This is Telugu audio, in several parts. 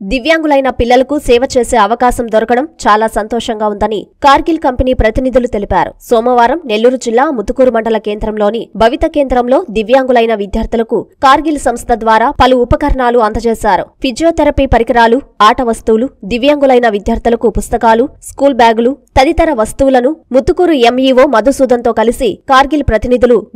దివ్యాంగులైన పిల్లలకు సేవ చేసే అవకాశం దొరకడం చాలా సంతోషంగా ఉందని కార్గిల్ కంపెనీ ప్రతినిధులు తెలిపారు. సోమవారం నెల్లూరు జిల్లా ముతుకూరు మండల కేంద్రంలోని భవిత కేంద్రంలో దివ్యాంగులైన విద్యార్థులకు కార్గిల్ సంస్థ ద్వారా పలు ఉపకరణాలు అందజేశారు. ఫిజియోథెరపీ పరికరాలు ఆట వస్తువులు దివ్యాంగులైన విద్యార్థులకు పుస్తకాలు స్కూల్ బ్యాగులు తదితర వస్తువులను ముతుకూరు ఎంఈఓ మధుసూదన్తో కలిసి కార్గిల్ ప్రతినిధులు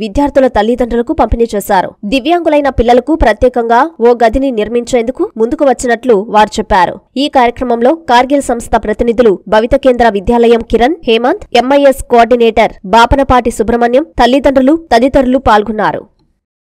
విద్యార్థుల తల్లిదండ్రులకు పంపిణీ చేశారు. దివ్యాంగులైన పిల్లలకు ప్రత్యేకంగా ఓ గదిని నిర్మించేందుకు ముందుకు వచ్చినట్లు వారు చెప్పారు. ఈ కార్యక్రమంలో కార్గిల్ సంస్థ ప్రతినిధులు భవిత కేంద్ర విద్యాలయం కిరణ్ హేమంత్ ఎంఐఎస్ కోఆర్డినేటర్ బాపనపాటి సుబ్రహ్మణ్యం తల్లిదండ్రులు తదితరులు పాల్గొన్నారు.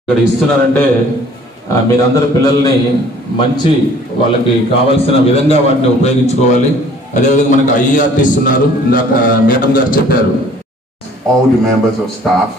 ఇక్కడ ఇస్తున్నారంటే మీరందరూ పిల్లల్ని మంచి వాళ్ళకి కావాల్సిన విధంగా వాటిని ఉపయోగించుకోవాలి. అదేవిధంగా మనకు ఐఆర్టీస్ ఉన్నారు. ఇందాక మేడం గారు చెప్పారు. All the members of staff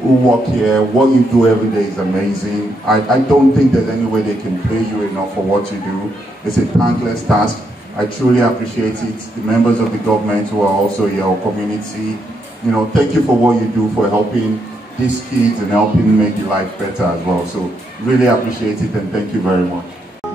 who work here. What you do every day is amazing. I, I don't think there's any way they can pay you enough for what you do. It's a thankless task. I truly appreciate it. The members of the government who are also here, our community, you know, thank you for what you do for helping these kids and helping make your life better as well. So really appreciate it and thank you very much.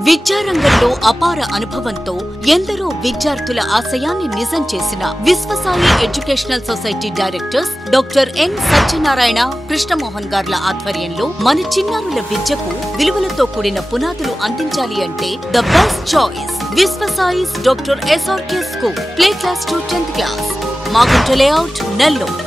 విద్యారంగంలో అపార అనుభవంతో ఎందరో విద్యార్థుల ఆశయాన్ని నిజం చేసిన Vishwasai educational society directors doctor N Satyanarayana Krishnamohan గార్ల ఆధ్వర్యంలో మన చిన్నారుల విద్యకు విలువలతో కూడిన పునాదులు అందించాలి అంటే the best choice Vishwasai's doctor SRK school play class to tenth class. Magunta layout Nellore.